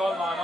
goal line.